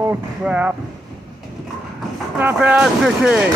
Oh crap. Not bad, Fishy.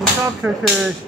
What's up, Fishy?